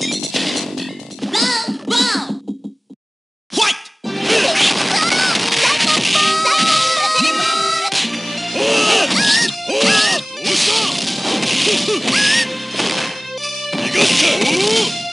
Let's go!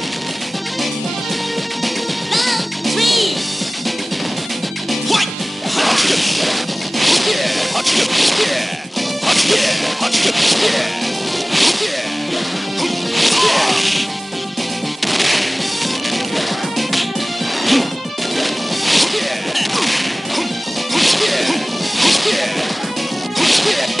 Yeah.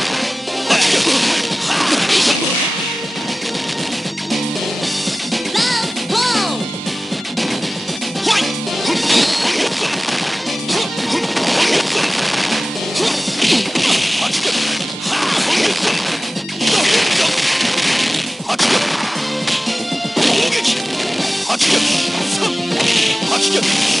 Christian.